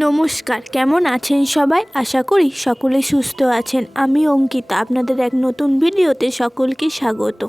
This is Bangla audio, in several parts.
নমস্কার, কেমন আছেন সবাই? আশা করি সকলে সুস্থ আছেন। আমি অঙ্কিতা, আপনাদের এক নতুন ভিডিওতে সকলকে স্বাগত।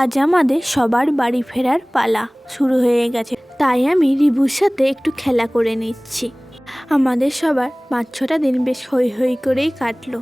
আজ আমাদের সবার বাড়ি ফেরার পালা শুরু হয়ে গেছে। তাই আমি রিবুর সাথে একটু খেলা করে নিচ্ছি। আমাদের সবার পাঁচ ছটা দিন বেশ হই হই করেই কাটলো।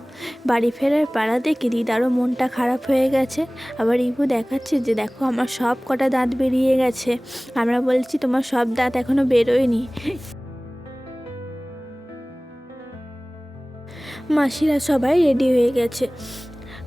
বাড়ি ফেরার পাড়া দেখে দিদারও মনটা খারাপ হয়ে গেছে। আবার রিবু দেখাচ্ছে যে, দেখো, আমার সব কটা দাঁত বেরিয়ে গেছে। আমরা বলছি, তোমার সব দাঁত এখনও বেরোয়নি। মাসিরা সবাই রেডি হয়ে গেছে।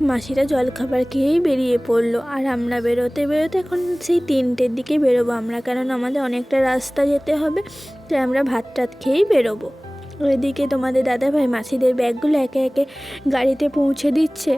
মাসিরা জলখাবার খেয়েই বেরিয়ে পড়ল। আর আমরা বেরোতে বেরোতে এখন সেই তিনটের দিকে বেরোবো আমরা কারণ আমাদের অনেকটা রাস্তা যেতে হবে, তাই আমরা ভাত টাত খেয়েই বেরোবো। ওইদিকে তোমাদের দাদাভাই মাসিদের ব্যাগগুলো একে একে গাড়িতে পৌঁছে দিচ্ছে।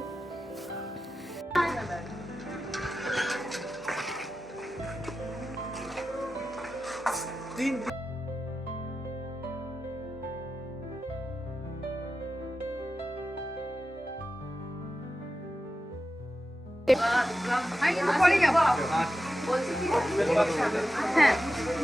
হ্যাঁ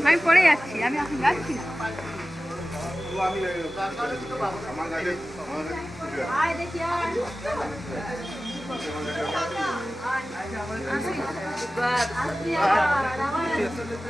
আমি পরে যাচ্ছি আমি এখন যাচ্ছি না।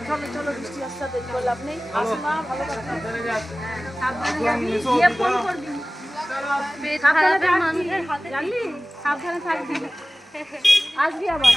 চলো চলো বৃষ্টি আসতে লাভ নেই। ভালো। সাবধানে থাকবি, সাবধানে থাকবি। আসবি আবার।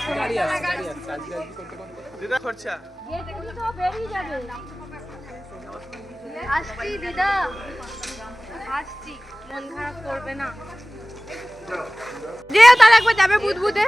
দিদা খরচা? তো বেরিয়ে যাবে। আসছি দিদা। আসছি মন খারাপ করবে না। যে তার একবার যাবে বুদবুদে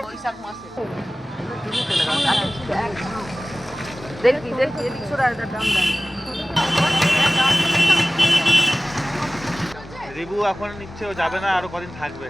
দেখি দেখি এদিক সরা এটা দাম দাম রিবু এখন নিচ্ছে ও যাবে না আরও কদিন থাকবে।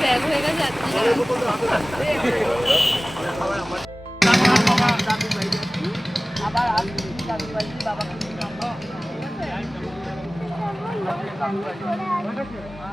ব্যাগ হয়ে গেছে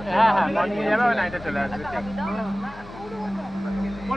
হ্যাঁ হ্যাঁ নিয়ে যাবে ওই নাইটে চলে আসবে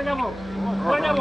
যাব পরে হ্যাঁ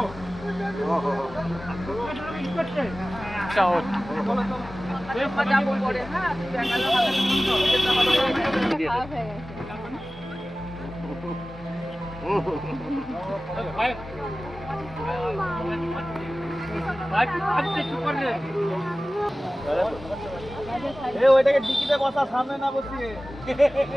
ওইটাকে ডিকিতে বসা সামনে না বসিয়ে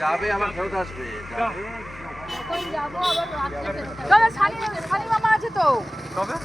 যাবে আবার ফেরত আসবে। চলো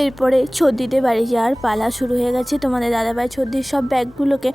এরপরে ছদ্দিতে বাড়ি যাওয়ার পালা শুরু হয়ে গেছে। তোমাদের দাদাভাই ছদ্দির সব ব্যাগগুলোকে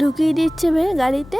ঢুকিয়ে দিচ্ছে বে গাড়িতে।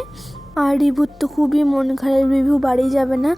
আর রিভুর তো খুবই মন খারাপ রিভু বাড়ি যাবে না।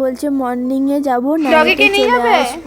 বলছে মর্নিংয়ে যাব না যাবে? আসব।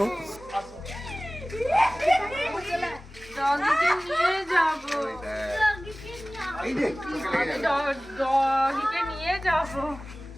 নিয়ে যাব।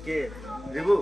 কে? রিবু?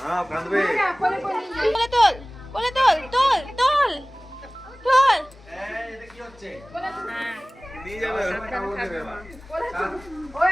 হ্যাঁ কাঁদবে। কোলে তোল কোলে তোল তোল তোল তোল।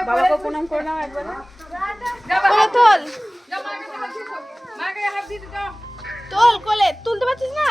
বাবাকে প্রণাম করে নাও একবার। কোলে তোল। তোল কোলে তুলতে পারছিস না?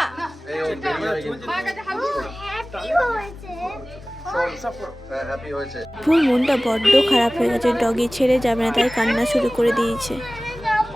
ফুল মনটা বড্ড খারাপ হয়ে গেছে ডগি ছেড়ে যাবে না তাই কান্না শুরু করে দিয়েছে।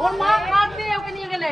ওর মা কাঁদবে ওকে নিয়ে গেলে।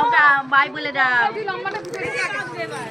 ওটা বাই বলে দাও। লম্বাটা কাঁদবে এবার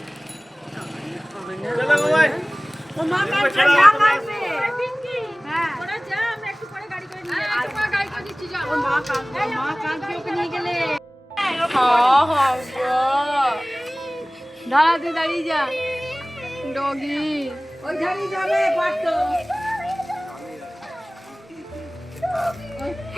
চলো বাবাই ওর মা কাঁদবে যা কাঁদবে হ্যাঁ পরে হ্যাঁ হ্যাঁ দাঁড়াতে দাঁড়িয়ে যা। ডগি। ওই দাঁড়িয়ে যাবে পারতো।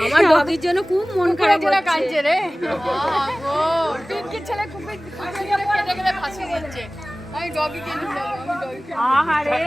আমার ডগির জন্য খুব মন খারাপ হচ্ছে। কাঁদছে রে। পিঙ্কির ছেলে খুব কেঁদে কেঁদে ভাসিয়ে দিচ্ছে। আমি ডগিকে নিয়ে যাব আমি ডগিকে আহারে।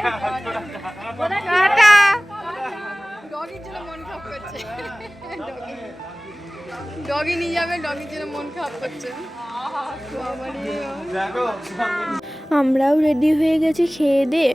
টাটা। ডগির জন্য মন খারাপ করছে। ডগি। নিয়ে যাবে ডগির জন্য মন খারাপ করছে। বাবারে। আমরাও রেডি হয়ে গেছি খেয়ে দিয়ে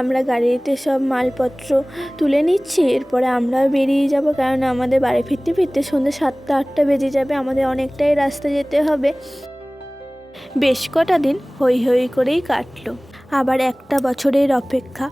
আমরা গাড়িতে সব মালপত্র তুলে নিচ্ছি, এরপরে আমরাও বেরিয়ে যাব, কারণ আমাদের বাড়ি ফিরতে ফিরতে সন্ধ্যে সাতটা, আটটা বেজে যাবে, আমাদের অনেকটাই রাস্তা যেতে হবে। বেশ কটা দিন হই হই করেই কাটলো। আবার একটা বছরের অপেক্ষা,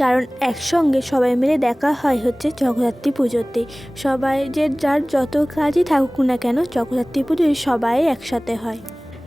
কারণ একসঙ্গে সবাই মিলে দেখা হয় হচ্ছে জগদ্ধাত্রী পুজোতে। সবাই যে যার যত কাজই থাকুক না কেন, জগদ্ধাত্রী পুজোয় সবাই একসাথে হয়।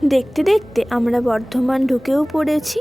দেখতে দেখতে আমরা বর্ধমান ঢুকেও পড়েছি।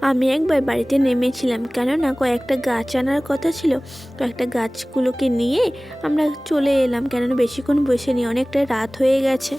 আমি একবার বাড়িতে নেমেছিলাম, কেননা কয়েকটা গাছ আনার কথা ছিল। কয়েকটা গাছগুলোকে নিয়ে আমরা চলে এলাম, কেননা বেশিক্ষণ বসে নি অনেকটা রাত হয়ে গেছে।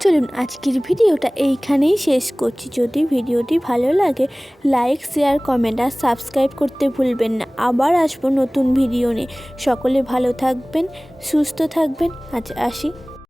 চলুন, আজকের ভিডিওটা এইখানেই শেষ করছি। যদি ভিডিওটি ভালো লাগে, লাইক, শেয়ার, কমেন্ট আর সাবস্ক্রাইব করতে ভুলবেন না। আবার আসব নতুন ভিডিও নিয়ে। সকলে ভালো থাকবেন, সুস্থ থাকবেন। আজ আসি।